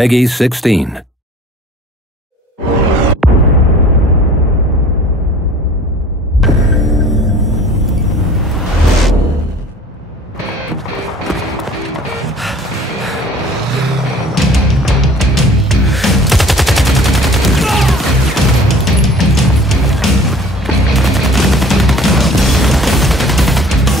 Peggy 16.